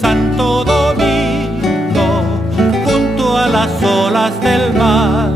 Santo Domingo, junto a las olas del mar,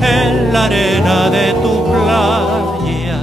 en la arena de tu playa,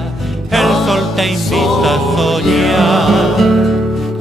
el sol te invita a soñar.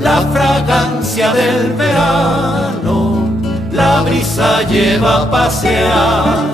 La fragancia del verano, la brisa lleva a pasear,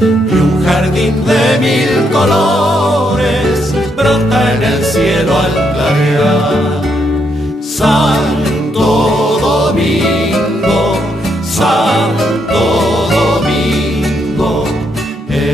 y un jardín de mil colores brota en el cielo al clarear.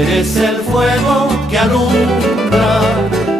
Eres el fuego que alumbra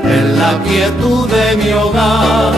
en la quietud de mi hogar.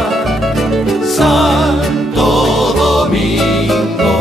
Santo Domingo,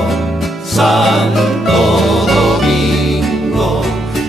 Santo Domingo,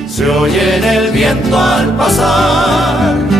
se oye en el viento al pasar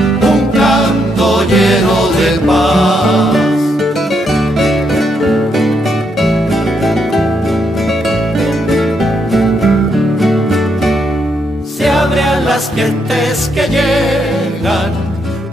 gentes que llegan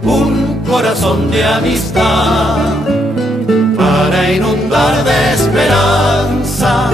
un corazón de amistad para inundar de esperanza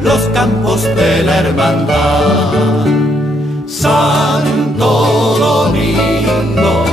los campos de la hermandad. Santo Domingo,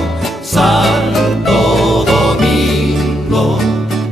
Santo Domingo,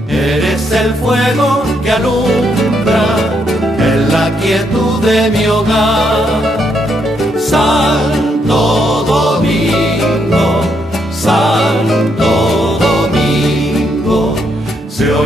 eres el fuego que alumbra en la quietud de mi hogar. Santo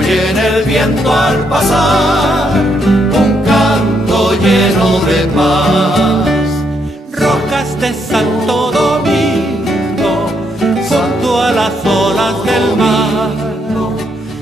en el viento al pasar un canto lleno de paz. Rocas de Santo Domingo, junto a las olas del mar.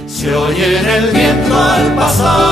Se oye en el viento al pasar